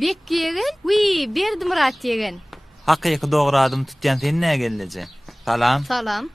Bekgi ýegen, wiý, Berdimyrat ýegen. Hakyky dogry adymy tutýan sen nä gelneje? Salam. Salam.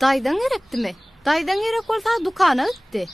Daýzaň gerekdimi? Daýzaň gerek bolsa dukana gitdi.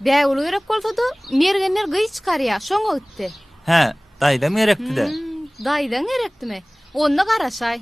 Bägül gerek bolsada mergenler gyz çykarýa, şoňa gitdi. Hä, daýzam gerekdide. Hmm, daýzaň gerekdimi? Onda garaşaý.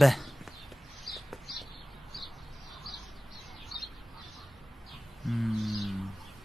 Be. Hmm.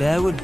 Bägül,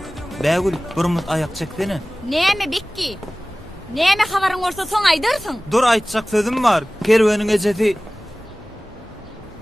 bägül, birmz aýak çeksene! Näme, Bekgi? Näme habaryň bolsa, soň aýdarsyň. Dur, aýtjak sözüm bar. Kerweniň ejesi.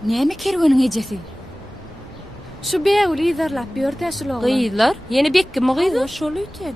Näme kerweniň ejesi? Şu Bägül yzarlap ýör-dä şul oglan. Gyzlar? Ýene Bekgimi gyz? Hawa, şol eken.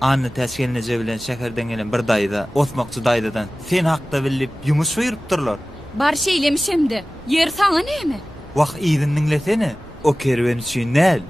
Anna täç gelneje bilen şäherden gelen bir daýza, Osmakçy daýzadan sen hakda bilip, ýumuş buýrupdyrlar. Bar şeýlemişem-de. Ýeri, saňa näme? Wah, yzyny diňlesene! O kerwen üçin däl.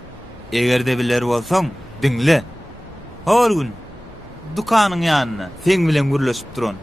Eger-de biler bolsaň, diňle. Hol gün dükanyň ýanynda seň bilen gürleşip duran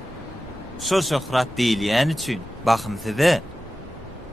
şo Şöhrat diýilýäni üçin bahym size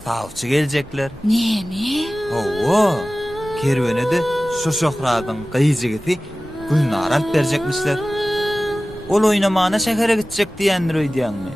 sawçy geljekler. Näme? Hawa, kerwene-de şo Şöhradyň gyz jigisi Gülnary alyp berjekmişler. Ol oýnamana şähere gitjek diýendir öýdýäňmi?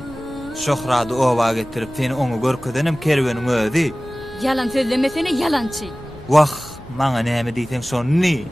Şöhrady oba getirip seni oňa görkezenem Kerweniň özi. Ýalan sözlemesene, ýalançy! Wah, maňa näme diýseň şony!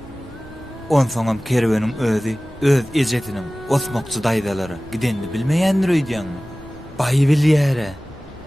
Onsoňam Kerweniň özi öz ejesiniň Osmakçy daýzalara gidenini bilmeýändir öýdýäňmi? Baý bilýär-ä.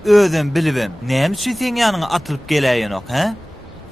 Özem bilibem, näme üçin seň ýanyňa atylyp geläýenok, hä?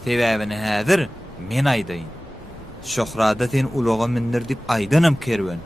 Sebäbini häzir men aýdaýyn. Şöhrada seni ulaga mindir diýip aýdanam kerwen.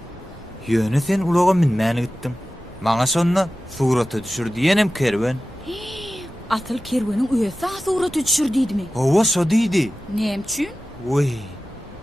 Ýöne sen ulaga minmän gitdiň. Maňa şonda surata düşür diýenem kerwen. Hii, asyl kerweniň özi saňa surata düşür diýdimi? Hawa, şo diýdi. Näme üçin? Wiý,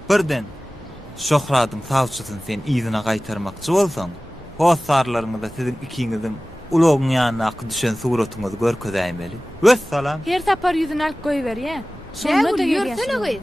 birden, Şöhradyň sawçysyny sen yzyna gaýtarmakçy bolsaň, hossarlaryňyza siziň ikiňiziň ulagyň ýanyndaky düşen suratyňyzy görkezäýmeli. Wessalam! Her sapar ýüzüni alyp goýberýä. Şonda-da ýörüsene gyz.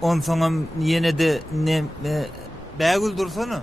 Onsoňam ýene-de ne-me. Bägül dursana.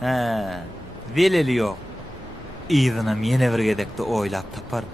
Hä, zeleli ýok. Yzynam ýene bir gezek-de oýlap tapar.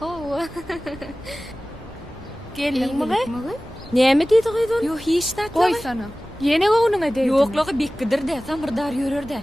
Ho-o. Geldiňmi gyz? Näme diýdi gyz ol? Ýok, hiç zat ýaly. Goýsana. Ýene göwnüňe degdimi? Ýoklugy bekgidir-dä, samyrdar ýörer-dä.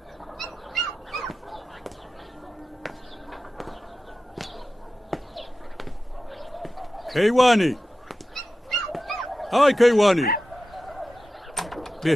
Keýwany! Aý keýwany! Be,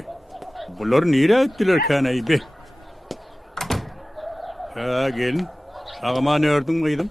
bular nirä gitdiler kän aý be? Hä, gelin, şagama nördüň gyzym?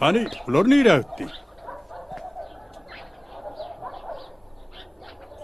Hany, bular nirä gitdi?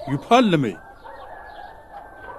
Ýupallymy?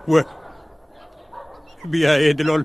We biýa edil ol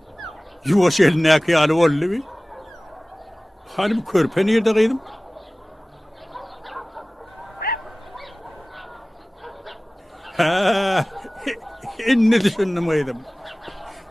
ýuwaş elindäki ýaly boldumy? Hany bu körpe nirde gyzym? Ha, indi düşündim gyzym.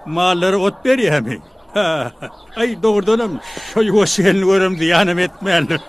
Mallary ot berýämi? Ha, aý dogrudanam şu ýuwaş elini görem zyýanam etmändir.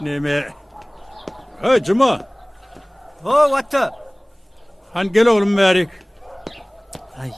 Neme? Hey Juma. Ho, wata. Han gel oglum Märik. Ay,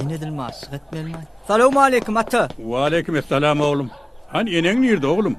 yine dil maşyk etmeli mi? Salamu aleyküm ata. Wa aleyküm esselam oglum. Han eneň nirde oglum?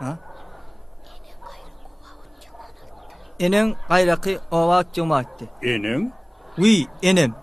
Ha? Eneň gaýraky owa atjyma atdy. Eneň? Wi, enem.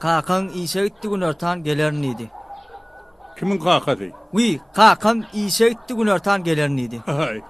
Kakaň işe gitdi günertan gelerni idi. Kimiň kakasy? Wiý, kakam işe gitdi, günortan gelerin diýdi. Haý.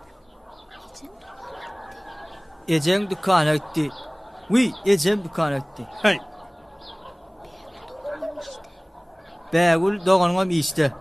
Ejeň dükana gitdi. Wiý, ejem dükana gitdi. Haý. Bägül doganyňam işde.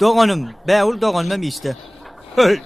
Doganym, Bägül doganym işde. Haý.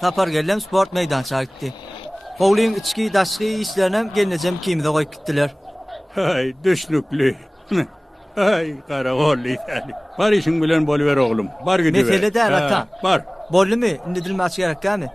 Sapar gelnem sport meýdança gitdi. Howlyň içki, daşky işlerinem gelnejem ikimize goýup gitdiler. Haý, düşnükli. Haý, garagolly Sälim. Bar işiň bilen boluber oglum. Bar gidiber. Mesele däl, ata. Bar. Boldumy, indi dilmaç gerekkämi?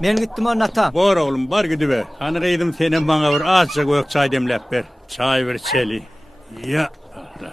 Men gitdim onda, ata. Bor, oglum, bar gidiber. Hany, gyzym, senem maňa bir azja gök çaý demläp ber. Çaý bir içeli. Ýa, Alla.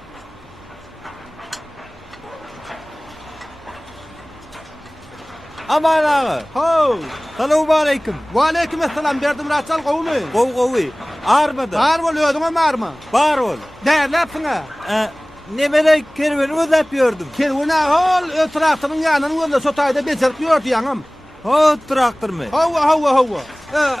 Aman aga. Ho! Salam aleyküm. Wa aleyküm assalam Berdi Muratjan gowmy? Gowy gowy. Armada. Bar bol özüňem barmy? Bar bol. Därläpsiň a? Ä, nemede kerweni gözläp ýördüm. Kerwen aga ol öz traktorynyň ýanyny gözle şo taýda bejerip ýör diýýäňem. Howw, traktormy? Howw, howw, howw. Ä,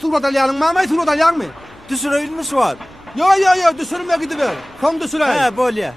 surat alýalyň, mamaý, surat alýaňmy? Düşüreýinmi şu wagt? Ýo, ýo, ýo, düşürme, gidiber. Soň düşüräý. Hä, bolýa.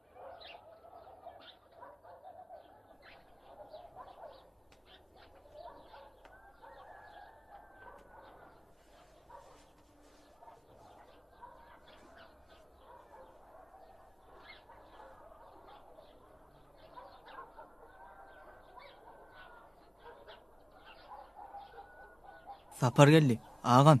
Sapar geldi. Agam.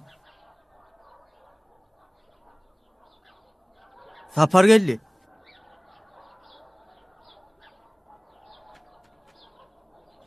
Sapar geldi.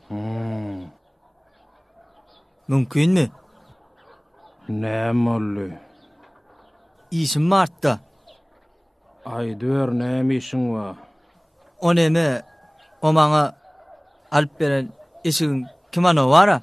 Hmm. Mümkinmi? Näme boldy? Işim bartda. Aýdyber, näme işiň bar? O näme? O maňa alyp beren eşigiň kimono bar-a?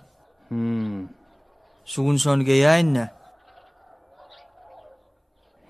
Hüm. Şu gün şony geýäýin-dä.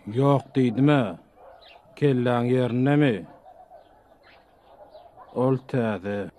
Ýok diýdim-ä. Kelläň ýerindemi? Ol täze.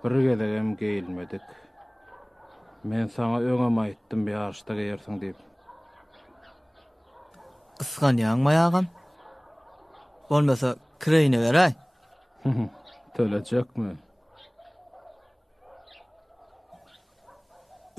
Bir gezegem geýilmedik. Men saňa öňem aýtdym, ýaryşda geýersiň diýip. Gysganýaňmy agam? Bolmasa, kireýini beräý. Tölejekmi?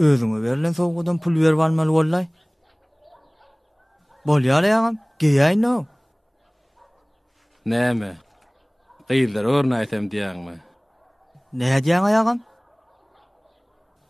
Özüňe berlen sowgadan pul berip almaly bollaý. Bolýar-laý agam, geýäýin-ow. Näme, gyzlara görnäýsem diýýäňmi? Nädýäň-aý agam?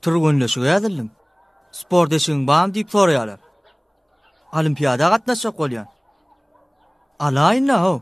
Türgenleşige ýazyldim. Sport eşigiň barmy diýip soraýarlar. Olimpiada gatnaşjak bolýan. Alaýyn-la-how.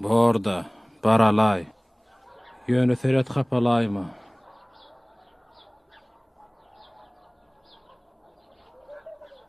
Bor-da, baralaý. Ýöne seret gapalaýma.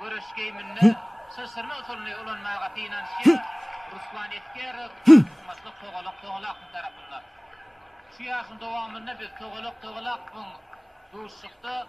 Göreş geýiminde çylşyrymly usulyny ulanmaga synanyşýan Ruslan Esgerow gymmatly togalak togalakyň tarapynda. Şu ýaşyň dowamynda biz togalak togalakyň duşuşykda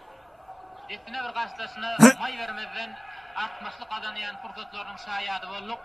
dessine bir garşydaşyna maý bermezden artmyşlyk gazanýan pursatlarynyň şaýady bolduk.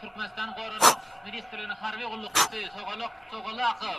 Türkmenistanyň Goranmak ministrliginiň harby gullukçysy togalak togalaky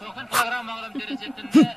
togsan kilogram agram derejesinde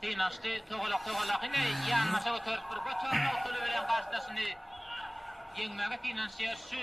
Synanyşdy, togalak-togalakyny ýanbaşa göterip, bir göterme usuly bilen garşydaşyny ýeňmäge synanyşýar. Şu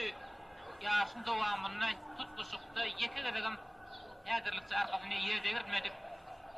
ýaryşyň dowamynda tutluşykda ýeke gezegem häzirlikçe arkasyny ýere degirtmedik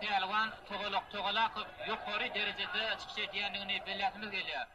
pälwan Togalak Togalakow ýokary derejede çykyş edýändigini belläsimiz gelýär.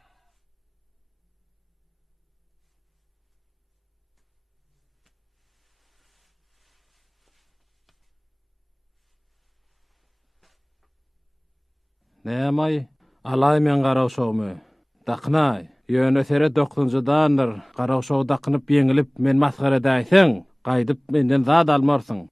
Nämaý, alaý men garagşawymy? Dakynaý. Ýöne seret doksanjydandyr, garagşawy dakynyp ýeňilip, meni masgara edäýseň, gaýdyp menden zat almarsyň.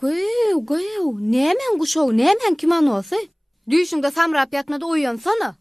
Göw, göw, nämäň guşagy, nämäň kimonosy? Düýşüňde samrap ýatma-da oýansana!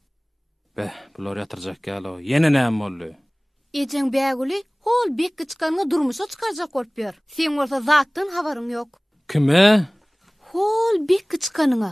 Beh, bular ýatyrjak ýal-ow. Ýene näme boldy? Ejeň Bägüli hol bekgi çykanyňy durmuşa çykarjak bolup ýör. Seň bolsa zatdan habaryň ýok. Kime? Hol bekgi çykanyňa.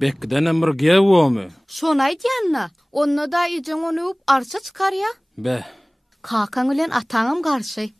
Bekgidenem bir geomy? Şony aýdýanyň-a? Onda-da ejeň ony öwüp arşa çykarýa. Beh. Kakaň bilen ataňam garşy.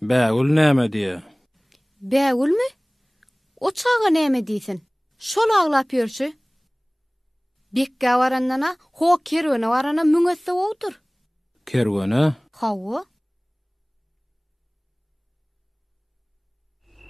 Bägül näme diýýär? Bägülmi? O çaga näme diýsin? Şol aglap ýörşi. Bekgä barandan-a, ho, kerwene barana müň esse gowudyr. Kerwene? Hawa.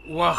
Wah,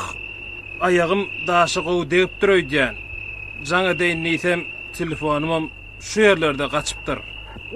aýagym daşa gowy degipdir öýdýän. Jaň edeýin diýsem, telefonymam şu ýerlerde gaçypdyr.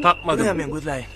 Tapmadym. Dur-a, men gözläýin.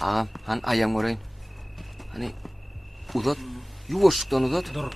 Agam, hany aýagyňy göreýin. Hany, uzat. Ýuwaşlykdan uzat. Dur.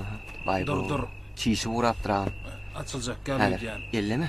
Aha, baý-bo. Dur, dur. Çişi burapdyr, agam. Açyljak ýaly Häzir, öýdýän. elleme.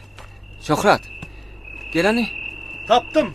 Şöhrat! Gel hany. Tapdym!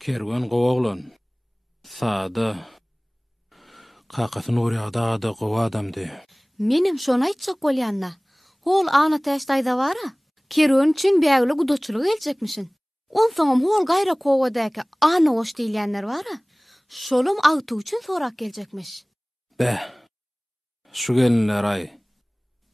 Kerwen gowy oglan. Sada. Kakasy Nurýagda-da gowy adamdy. Menem şony aýtjak bolýan-da. Hol, Annatäç daýza bar-a. Kerwen üçin bägüli gudaçylyga geljekmişin. Onsoňam hol Gaýrakowadaky Annagoş diýilýänler bar-a. Şolam agtyk üçin sorap geljekmiş. Bäh, Şu gelinler-aý,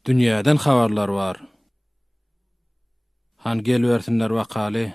dünýäden habarlary bar. Hany gelibersinler bakaly.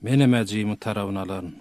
Menem äjimiň tarabyny alaryn.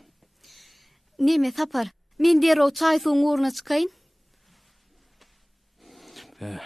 Neme Sapar, men derrew çaý-suwuň ugruna çykaýyn. Be.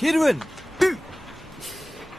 Kirwin!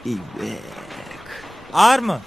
Eýbek! Barmy?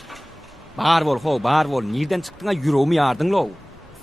Bar bol, how, bar bol. Nirden çykdyň-a, ýüregimi ýardyň-low.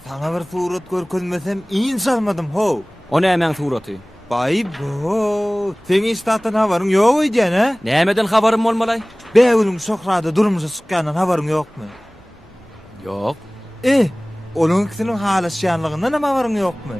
Saňa bir surat görkezmesem, ynç almadym, how. O nämäň suraty? Baý, bu-ho, seň hiç zatdan habaryň ýok öýdýän-ä? Nämeden habarym bolmalaý? Bägüliň Şöhrada durmuşa çykýandan habaryň ýokmy? Ýok. E, olaň ikisiniň halaşýanlygyndanam habaryň ýokmy?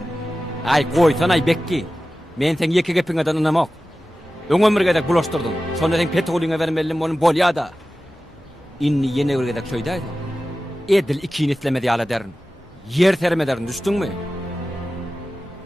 Aý, goýsana-aý, Bekki. Men seň ýeke gepiňeden ynamok. Öňem bir gezek bulaşdyrdyň. Şonda seň petigulyňa bermeldim bolum, bolýa-da. Indi ýene bir gezek şeýdäýseň, edil ikini islemez ýaly ederin. Ýer sermederin, düşdüňmi?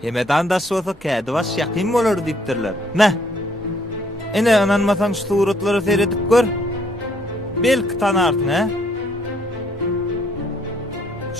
Hemedan daş bolsa kädi baş ýakyn bolar diýipdirler. Nä? Ine, ynanmasaň şu suratlara seredip gör. Belki tanarsyň, hä?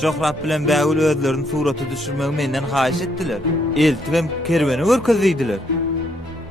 Şöhrat bilen Bägül özlerini surata düşürmegi menden haýyş etdiler. Eltip hem kerwene görkez diýdiler.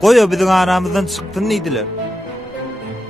Goý-a biziň aramyzdan çyksyn diýdiler.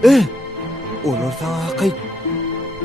Öh! Olar saňa hakyt.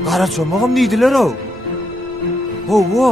Gara çomagam diýdiler-ow. Hawa.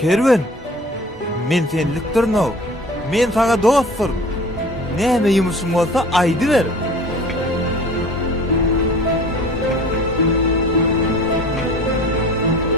Kerwen, men senlikdirn-ow. Men saňa dostdur. Näme ýumuşyň bolsa aýdyber.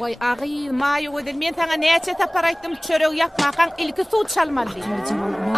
Waý agyz maýa gözel men saňa näçe sapar aýtdym çörek ýapmakaň ilki suw çalmaly diýip.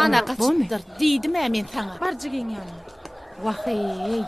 Ana gaçypdyr diýdimä men saňa. Bar jigiň ýanyna. Waheý.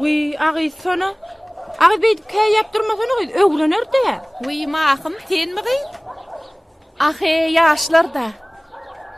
Wiý agyz sona. Agyz beýdip käýýäp durmasana gyz öwrenerdi. Wiý mahym senmi gyz. Ahy, ýaşlar-da.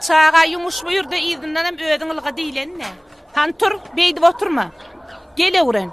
Çaga, ýumuş buýur-da, yzyndanam özüň ylga diýlen-dä. Hany tur, beýdip oturma. Gel öwren.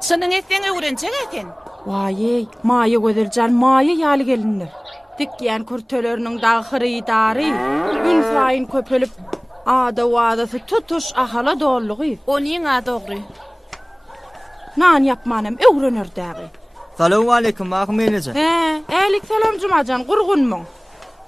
Çynyň etseň, öwrenjek-ä sen. Waý-eý, Maýagözel jan, maýa ýaly gelinler. Dikýän kürteleriniň dagy hyrydary günsaýyn köpelip, ada-wazasy tutuş Ahala doldy gyz. Onyň-a dogry. Nan ýapmanam öwrener däbi. Salowmaleýkim, Magtym eneje! Hä, äliksalam Jumajan, gurgunmyň?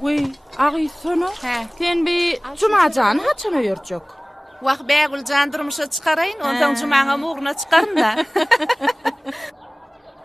Weý, agy ýutsana. Hä. Sen bi Jumajany haçan öýerjek? Wah, Bägüljany durmuşa çykaraýyn, onsoň Jumaňam ugruna çykaryn-da.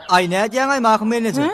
Aý, nädýäň-aý, Magtym eneje?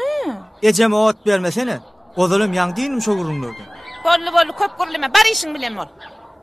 Ejeme ot bermesene. Ozalam ýaňdy inim şo gürrüňlerden. Boldy, boldy, köp gürleme, bar işiň bilen bol.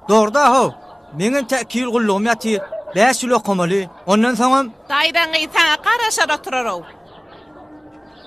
Dogry-da-how, meňem tä iki ýyl gullugym ýatyr, bäş ýyl okamaly, ondan soňam. Daýzaň gyzy saňa garaşar oturar-ow.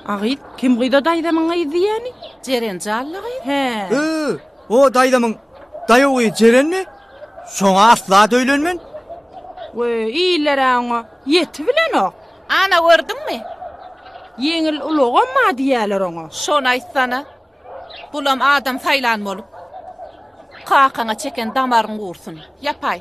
A gyz? Kim gyz-a daýzamyň gyzy diýýäni? Jeren Jally gyz. Hä. Öö, o daýzamyň daýaw gyzy Jerenmi? Şoňa asla-da öýlenmen. We iller-ä oňa ýeti bilenok. Ana, gördüňmi? Ýeňil ulagam-a diýýäler oňa. Şony aýtsana. Bulam adam saýlan bolup. Kakaňa çeken damaryň gursun. Ýapaý.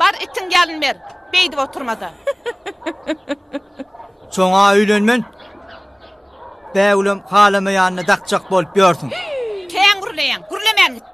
Bar itiň ýalyn ber. Beýdip oturmaza. Çoňa öýlenmen. Bägülem halamaýanyny dakjak bolup ýörsüň. Kän gürleýäň. Gürlemän git.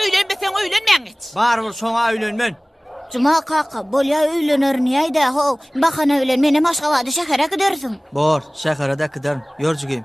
Öýlenmeseň öýlenmän geç. Barybir çoňa öýlenmen. Juma kaka, bolýa öýlenerin ýaýda-how. Bahana bilen menem Aşgabada şähere äkidersiň. Bor, şähere-de äkiderin. Ýör jigim.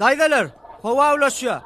Daýzalar, howa ulaşýa.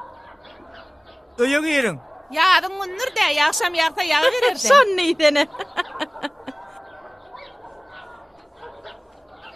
Öýe giriň. Ýazyň gündür-dä, ýagşam ýagsa ýagyberer-de. Şony diýsene.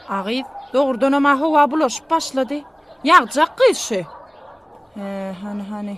A gyz dogrudanam-a howa bulaşyp başlady. Ýagjak gyz şu. He, hany, hany.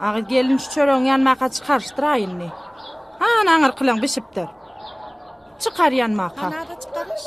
A gyz gelin şu çöregiň ýanmaka çykaryşdyra indi. Hany aňyrkylaň bişipdir. Çykar ýanmaka. Hanada çykaryş?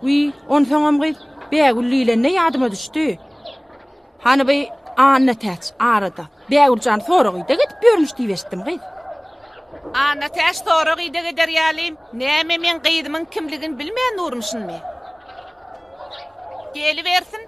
Wi, onsoňam gyz, bägül diýlende ýadyma düşdi. Hany bi Annatäç arada. Bägül jan Soragyda gidip ýörmüş diýip eşitdim gyz. Annatäç Soragyda gider ýaly, näme meň gyzymyň kimligini bilmän durmuşynmy? Gelibersin.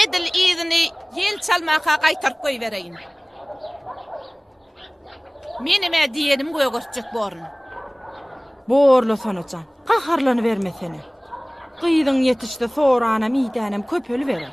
Edil yzyny ýel çalmaka gaýtaryp goýbereýin. Menem-ä diýenim gögertjek borun. Borlasana jan, gaharlanybermesene. Gyzyň ýetişse soranam idänem köpeliberer.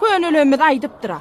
Könelemiz aýdypdyr-a.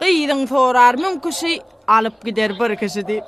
Gyzyň sorar müň kişi, alyp gider bir kişi diýip.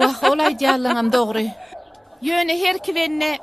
Wah, ol aýdýanlaňam dogry. Ýöne her ki bende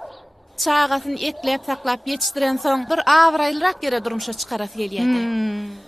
Çagasyny ekläp-saklap ýetişdirensoň, bir abraýlyrak ýere durmuşa çykarasy gelýärdi.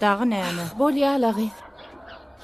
Dagy näme? Bolýa-la gyz.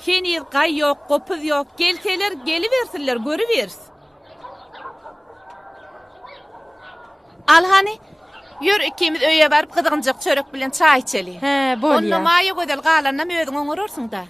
Heniz gaý ýok, gopuz ýok. Gelseler, gelibersinler, görüberis. Al hany, ýör ikimiz öýe baryp gyzygynjak çörek bilen çaý içeli. Hä, bolýa. Onda Maýa gözel galanynam özüň oňararsyň-da.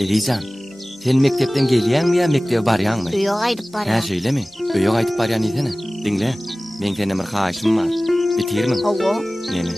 Elijan, sen mekdepden gelýäňmi ýa mekdebe barýaňmy? Öýe gaýdyp barýan. Hä, şeýlemi? Öýe gaýdyp barýan diýsene. Diňle, meň senden bir haýyşym bar. Bitirmiň? Hawa. Neme?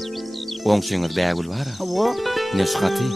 Goňşyňyz Bägül bar-a? Hawa. Ine şu haty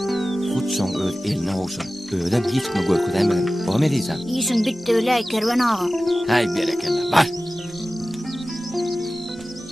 hut şoň öz eline gowşur. Özem hiç kime görkezämegin. Bogam Elijan? Işiň bitdi biläý, Kerwen aga. Häý, berekella, bar!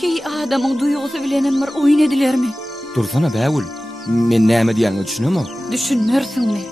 Heý, adamyň duýgusy bilenem bir oýun edilermi? Dursana, bägül, men näme diýýänime düşünemok. Düşünmersiňmi?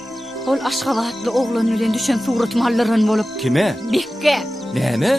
Ol aşgabatly oglan bilen düşen suratymy aldyran bolup. Kime? Bekke. Näme?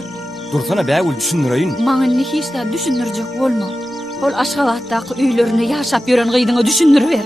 Dursana, bägül, düşündireýin. Maňa indi hiç zat düşündirjek bolma. Ol Aşgabatdaky öýlerinde ýaşap ýören gyzyňa düşündiriber.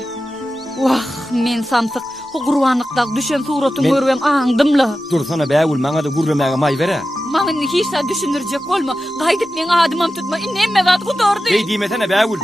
Wah, men samsyk, Bu gurbanlykdag düşen suratyň görübem aňdym-la. Dursana, bägül, maňa-da gürlemäge maý ber-ä. Maňa indi hiç zat düşündirjek bolma. Gaýdyp meň adymam tutma. Indi hemme zat guzardy. Beý diýmesene, bägül.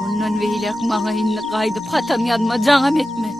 Mundan beýläk maňa indi gaýdyp hatam ýazma, jaňam etme.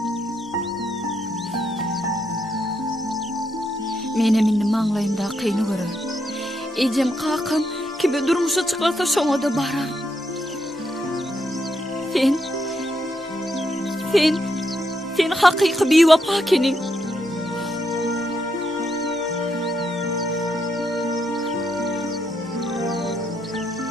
Menem indi maňlaýymdakyny görerin. Ejem, kakam kimi durmuşa çykarsa, şoňa-da bararyn. Sen, sen, sen hakyky biwepa ekeniň.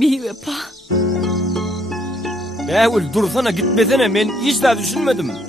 Biwepa. Bägül, dursana, gitmesene, men hiç zat düşünmedim.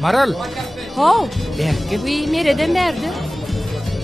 Maral. How. Berki. Wi nereden berdi?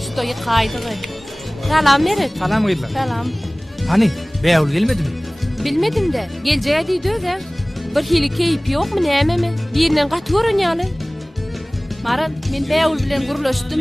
Şuda ýykaydygy. Salam Meret. Salam gyzlar. Salam. Hani, Bäwül gelmedimi? Bilmedim-de, geljä diýdi özä. Bir hili keýp ýokmy nämemi? Birinden gaty gören ýaly. Maral, men Bäwül bilen gürleşdim.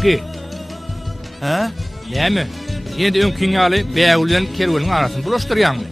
Ypki! Hä? Näme? Ýene-de öňkiň ýaly bägül bilen kerweniň arasyny bulaşdyrýaňmy?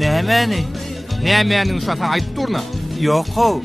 Nämäni? Nämäni şa saňa aýdyp durna? Ýok-how.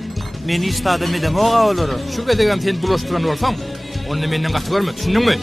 Men hiç zat edemok-a olara. Şu gezegem sen bulaşdyran bolsaň, Onda menden gaty görme, düşündüňmi?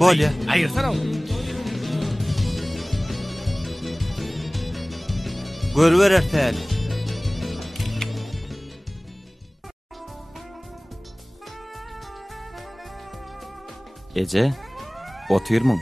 Bolýa. Aýyrsana ony. Görüberer täli. Eje, otyrmyň?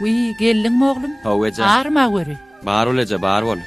Wiý, geldiňmi oglum? Hawa, eje. Arma göri. Bar bol eje bar bol.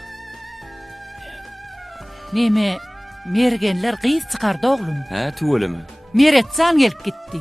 Neme mergenler gyz çykardy oglum. Hä tüweleme. Meretjan gelip gitdi.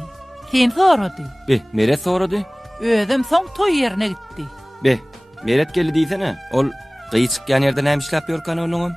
Seni sorady. Be, Meret sorady. Özem soň toý ýerine gitdi. Be, Meret geldi diýsene. Ol gyz çykýan ýerde näme işläp ýörkä onuňam?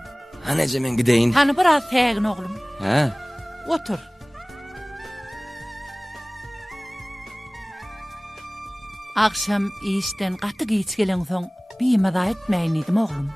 Hany eje men gideýin. Hany biraz sägin oglum. Hä. Otur. Agşam işden gaty giç geleňsoň, bimaza etmäýin diýdim, oglum.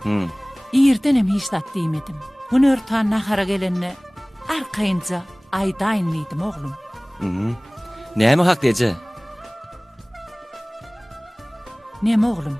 Irdenem hiç zat diýmedim. Günortan nahara gelende, arkaýynja aýdaýyn diýdim, oglum. Näme hakda, eje? Näme, oglum?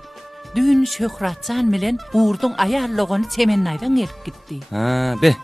Düýn Şöhratjan bilen Gurduň aýal dogany Çemennaýdan gelip gitdi. Hä, be!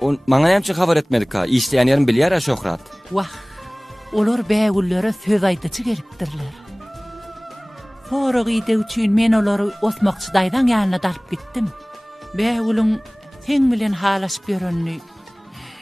Ol maňa näme üçin habar etmedika? Işleýän ýerini bilýär-ä Şöhrat. Wah, olar bägüllere söz aýdyjy gelipdirler. Sorag ideg üçin men olary Osmakçy daýzaň ýanyna-da alyp gitdim. Bägüliň seň bilen halaşyp ýörenini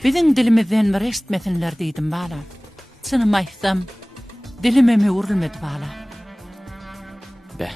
biziň dilimizden bir eşitmesinler diýdim, bala. Çynymy aýtsam, dilimem öwrülmedi bala. Beh.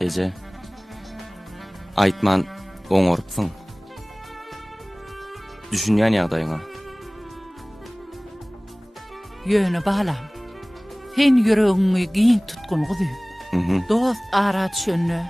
Eje. Aýtman oňarypsyň. Düşünýän ýagdaýyňa. Ýöne balam, sen ýüregiňi giň tutgun guzym. Dost ara düşende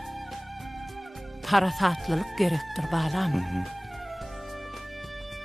parasatlylyk gerekdir balam.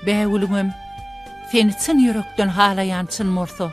Bägüliňem seni çyn ýürekden halaýany çyn bolsa,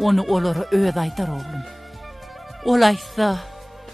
ony olara özi aýdar, oglum. Ol aýtsa,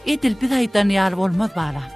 edil biz aýdan ýaly bolmaz, balam.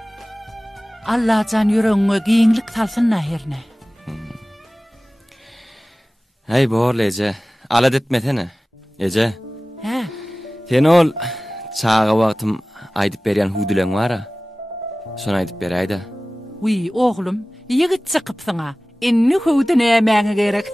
Allajan ýüregiňe giňlik salsyn-a hernä. Häý, borly eje, alada etmesene. Eje. Hä? Sen ol çaga wagtym aýdyp berýän hüwdüleň bar-a. Şony aýdyp beräý-dä. Wiý, oglum, ýigit çykypsyň-a. Indi hüwdi nämäňe gerek?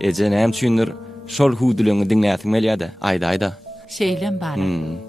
Eje, näme üçindir, şol hüwdüleňi diňläsiň gelýär-dä. Aýdaý-da. Şeýlem bar-a. Hum.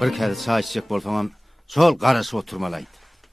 Bir kere çay içecek bolsaňam, şol garaşyp oturmalaydı.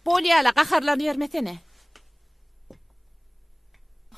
Bolýala gaharlan ýermesene.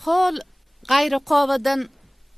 Hol gaýra kowadan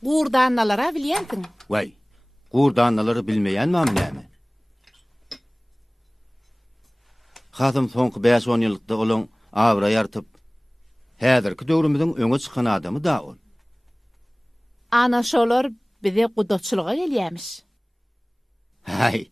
gurdannalara bilýänsiň. Waý, Gurdanalary bilmeýän mami näme? Hasam soňky bäş-on ýyllykda olaň abraýy artyp, häzirki döwrümiziň öňe çykan adamy-da ol. Ana şolar bize gudaçylyga gelýämiş. Häý,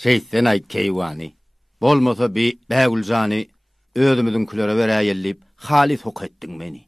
şeýt sen aýt keýwany. Bolmasa bi Bägüljany özümiziňkilere beräýeli diýip, halys hoka etdiň meni.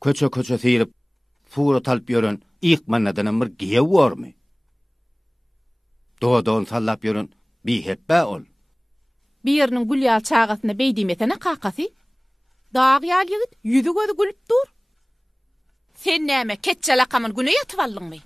Köçe-köçe syryp. Surat alyp ýören ýykmannadanam bir giýew bormy? Dodagyny sallap ýören bihepbä ol. Bir eriniň gül ýaly çagasyna beý diýmesene kakasy. Dag ýaly ýigit, ýüzi-gözi gülüp dur. Sen näme, ketjä lakaman güne ýatyp aldyňmy?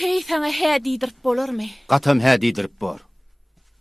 Heý, saňa hä diýdirip bolarmy? Gatam hä diýdirip bor.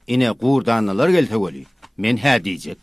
Ine, gurdanlylar gelse welin, men hä diýjek.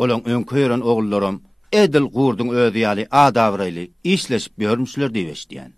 Olaň öňki öýeren ogullaram edil gurduň özi ýaly ad-abraýly işleşip ýörmüşler diýip eşidýän.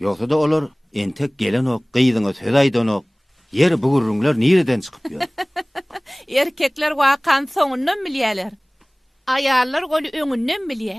Ýogsa-da olar entek gelenok, gyzyňa söz aýdanok, ýeri bu gürrüňler nireden çykyp ýör? Erkekler wakany soňundan bilýäler. Aýallar ony öňünden bilýä.